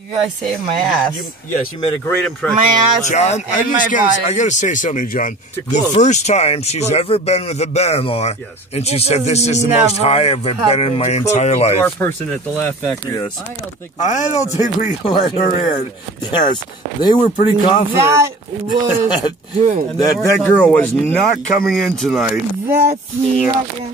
You guys saved my ass. You, yes, you made a great impression. My ass. John, I And just my gotta. I gotta say something, John. The close. first time she's Close. ever been with a Bama, Yes. and she This said, "This is the most high I've ever been in my happened. entire Quote the life." person at the Laugh Factory. Yes. I don't think. we I don't let think her we in. let her in. Yes, they were pretty confident That was good. that that girl was not coming in tonight. That's not gonna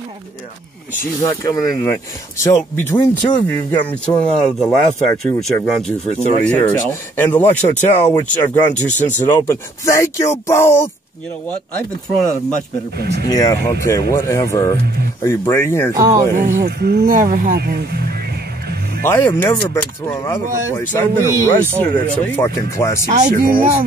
happen. She's not coming in tonight. So between the two of you, you've got me thrown out of the Laugh Factory, which I've gone to for 30 Lux years, Hotel. and the Lux Hotel, which I've gone to since it opened. Thank you both. You know what? I've been thrown out of much better places. Yeah. Okay. Whatever. Are you bragging or complaining? Oh, that complaining? has never happened. I have never been thrown out of a place. I've been arrested Oh, at some fucking classy I do not shitholes.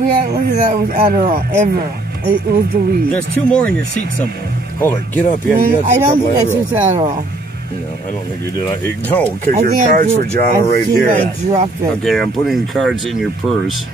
react like that with Adderall ever. It was the weed. There's two more in your seat somewhere. Hold it. Get up. Yeah, I, you mean, got I don't think I couple took Adderall. Adderall. No, I don't think you did. I, no, because your cards dro- for John are right here. I dropped it. Okay, I'm putting the cards in your purse.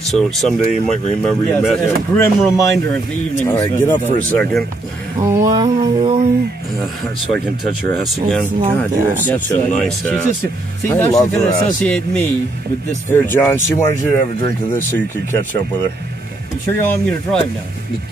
So someday you might remember you Yes, met as a him. grim reminder of the evening. All we right, spent get up for a second, Oh, what am I doing? uh, so I can touch your ass again. not God, you have such Yes, a uh, yeah. nice She's just, see, I now love she's going to associate me with this. Here. John, she wanted you to have a drink of this so you could catch up with her. You sure you want me to drive now?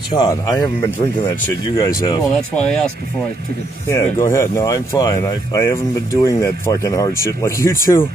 John, I haven't been drinking that shit. You guys have. Well, that's why I asked before I took it. Yeah, go ahead. No, I'm fine. I, I haven't been doing that fucking hard shit like you two.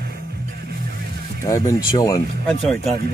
I've been chilling. I'm sorry, Doc. you-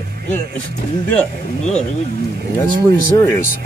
That's pretty serious.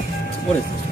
What is this?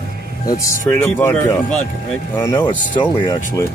That's straight up Cheap American vodka. vodka, right? Uh, no, it's Stoli, actually.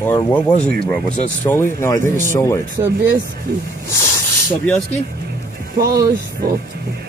Or what was it you brought? Was that Stoli? No, I think it's Stoli. Sobieski, Sobieski? Polish folk.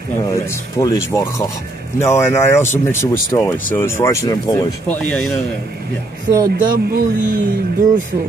No, oh, it's Polish vodka. No, and I also mix it with Stoli, so it's Russian and Polish. Po- Yeah, you know, yeah. So doubly brutal.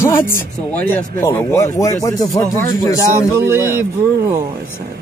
What? So why do you have to Hold if on, what- what- what the fuck did you just say? Doubly Nobody laughed. brutal, I said.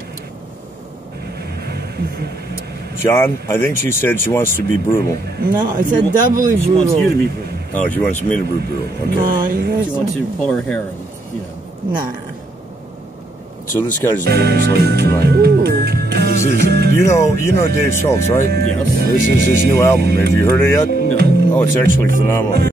John, I think she said she wants to be brutal. No, I said wa- doubly She brutal. wants you to be brutal. Oh, she wants me to be brutal. Okay. No, you guys She wants don't- you to pull her hair and, you know. Nah. So this guy's getting us later tonight. Ooh. This is, you know, you know Dave Schultz, right? Yes. This is his new album. Have you heard it yet? No. Oh, it's actually phenomenal.